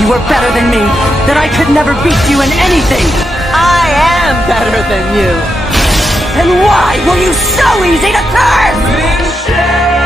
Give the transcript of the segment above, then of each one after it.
you were better than me, that I could never beat you in anything. I am better than you. Then why were you so easy to curb? Michelle,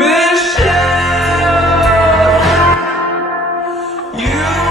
Michelle, you.